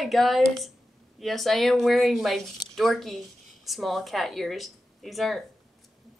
Hi guys. Yes, I am wearing my dorky small cat ears. These aren't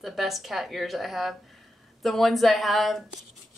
the best cat ears I have. The ones I have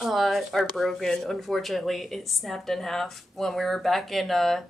uh, are broken. Unfortunately, it snapped in half when we were back in uh,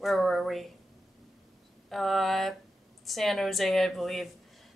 where were we? Uh, San Jose, I believe.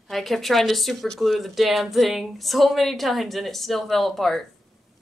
I kept trying to super glue the damn thing so many times and it still fell apart.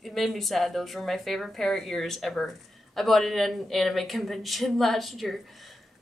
It made me sad. Those were my favorite pair of ears ever. I bought it at an anime convention last year.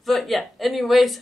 But yeah, anyways,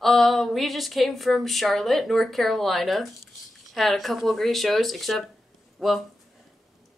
uh, we just came from Charlotte, North Carolina. Had a couple of great shows, except, well,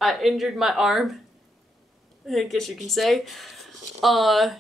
I injured my arm. I guess you can say. Uh,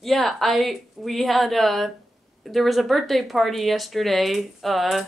yeah, I we had a there was a birthday party yesterday uh,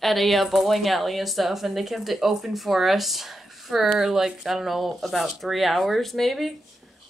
at a uh, bowling alley and stuff, and they kept it open for us for like I don't know about three hours maybe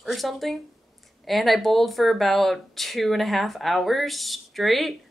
or something. And I bowled for about two and a half hours straight.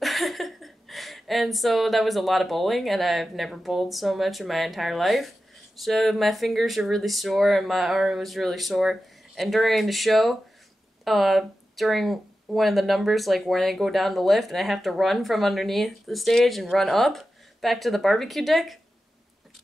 and so that was a lot of bowling, and I've never bowled so much in my entire life. So my fingers are really sore, and my arm was really sore. And during the show, uh, during one of the numbers, like when I go down the lift and I have to run from underneath the stage and run up back to the barbecue deck,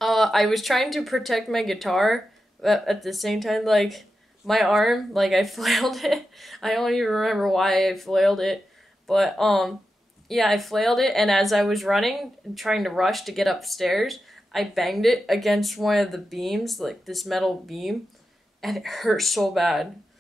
uh, I was trying to protect my guitar, but at the same time, like my arm, like I flailed it. I don't even remember why I flailed it, but um, yeah, I flailed it, and as I was running and trying to rush to get upstairs, I banged it against one of the beams, like this metal beam, and it hurt so bad.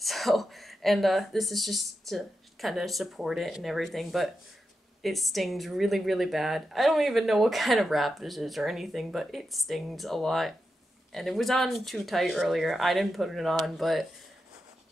So, and uh, this is just to kind of support it and everything, but it stings really, really bad. I don't even know what kind of wrap this is or anything, but it stings a lot and it was on too tight earlier. I didn't put it on, but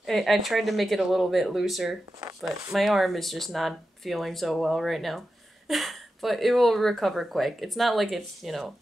I, I tried to make it a little bit looser, but my arm is just not feeling so well right now. but it will recover quick. It's not like it's, you know,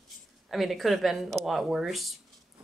I mean, it could have been a lot worse,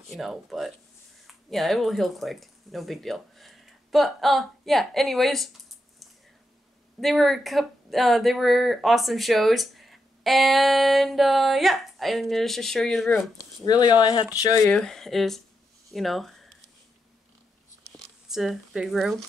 you know, but yeah, it will heal quick. No big deal. But uh yeah, anyways, they were uh they were awesome shows. And uh, yeah, I'm gonna just show you the room. Really, all I have to show you is, you know, it's a big room.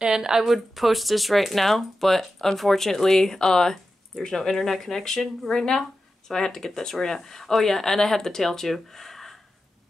And I would post this right now, but unfortunately, uh, there's no internet connection right now, so I had to get that sorted out. Oh yeah, and I had the tail too.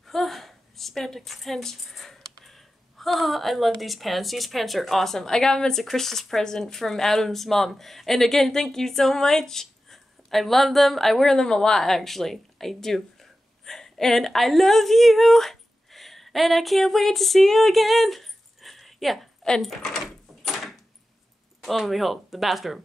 Huh, spandex pants. I love these pants. These pants are awesome. I got them as a Christmas present from Adam's mom. And again, thank you so much. I love them. I wear them a lot, actually. I do. And I love you. And I can't wait to see you again. Yeah, and... Oh, behold, the bathroom.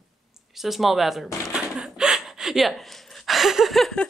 It's a small bathroom. yeah.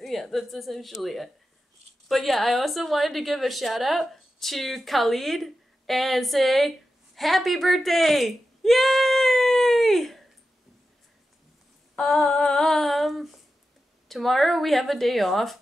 yeah, that's essentially it. But yeah, I also wanted to give a shout out to Khalid and say happy birthday! Yay! Um, tomorrow we have a day off.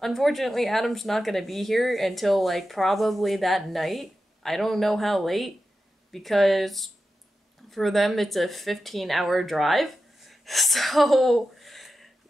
Unfortunately, Adam's not gonna be here until like probably that night. I don't know how late because for them it's a 15 hour drive. So,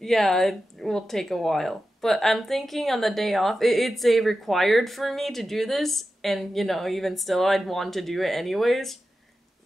yeah, it will take a while. But I'm thinking on the day off, it's a required for me to do this, and you know, even still, I'd want to do it anyways.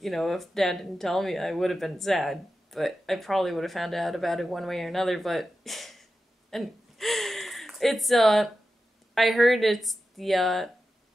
You know, if Dad didn't tell me, I would have been sad, but I probably would have found out about it one way or another. But, and it's uh, I heard it's the uh,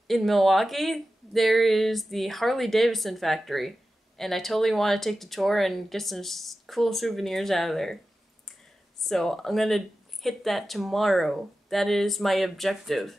in Milwaukee there is the Harley Davidson factory, and I totally want to take the tour and get some cool souvenirs out of there. So I'm gonna hit that tomorrow. That is my objective.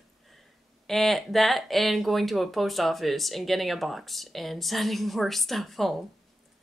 And that and going to a post office and getting a box and sending more stuff home.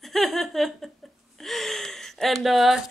and uh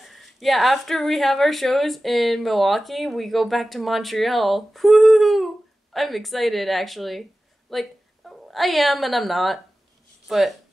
yeah, after we have our shows in Milwaukee, we go back to Montreal. Woo! I'm excited actually. Like I am and I'm not. But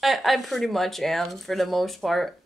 I I pretty much am for the most part.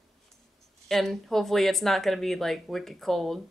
And hopefully it's not going to be like wicked cold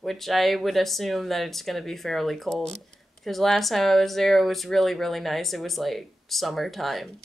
which I would assume that it's going to be fairly cold. Because last time I was there, it was really, really nice. It was like summertime.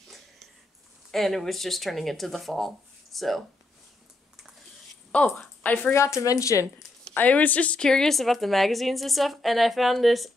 And it was just turning into the fall. So. Oh, I forgot to mention. I was just curious about the magazines and stuff, and I found this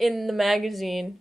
in the magazine.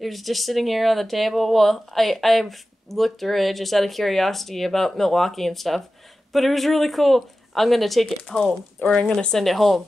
It was just sitting here on the table. Well, I I've looked through it just out of curiosity about Milwaukee and stuff, but it was really cool. I'm gonna take it home, or I'm gonna send it home.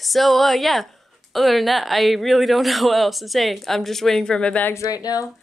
So uh, yeah. Other than that, I really don't know what else to say. I'm just waiting for my bags right now,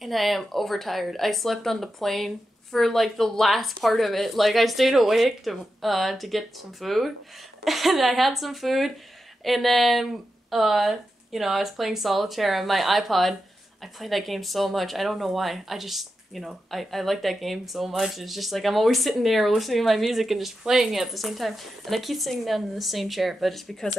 and I am overtired. I slept on the plane for like the last part of it. Like I stayed awake to uh, to get some food, and I had some food, and then uh, you know I was playing solitaire on my iPod. I played that game so much. I don't know why. I just you know I, I like that game so much. It's just like I'm always sitting there listening to my music and just playing it at the same time. And I keep sitting down in the same chair, but it's because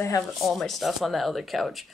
I have all my stuff on that other couch.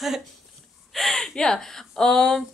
But yeah. Um.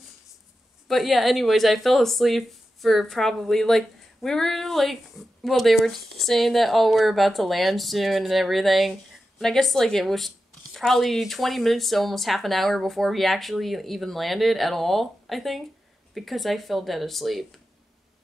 But yeah. Anyways, I fell asleep for probably like we were like well they were saying that oh we're about to land soon and everything and i guess like it was probably 20 minutes to almost half an hour before we actually even landed at all i think because i fell dead asleep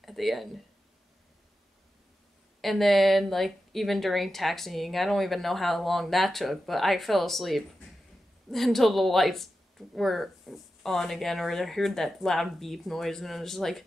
at the end and then like even during taxiing i don't even know how long that took but i fell asleep until the lights were on again or i heard that loud beep noise and i was like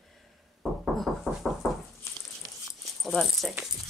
oh, Hold on a second.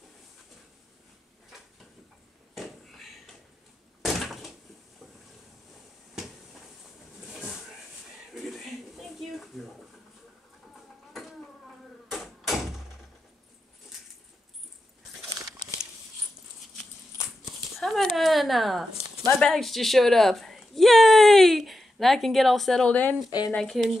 Banana! My bags just showed up. Yay! Now I can get all settled in and I can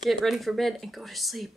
get ready for bed and go to sleep.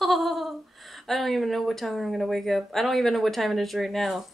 Oh, I don't even know what time I'm gonna wake up. I don't even know what time it is right now.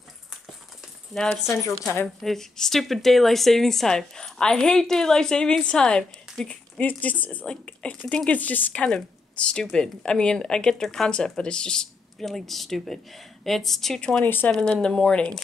Now it's central time. It's stupid daylight savings time. I hate daylight savings time. It's just like I think it's just kind of stupid. I mean, I get their concept, but it's just really stupid. It's 2:27 in the morning.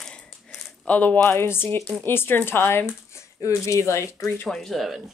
Otherwise, in Eastern time, it would be like 327.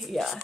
Yeah.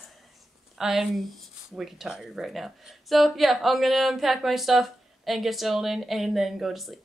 I'm wicked tired right now. So, yeah, I'm gonna unpack my stuff and get settled in and then go to sleep.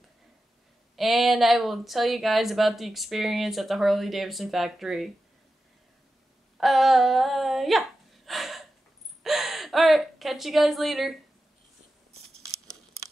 And I will tell you guys about the experience at the Harley Davidson factory. Uh, yeah. Alright, catch you guys later.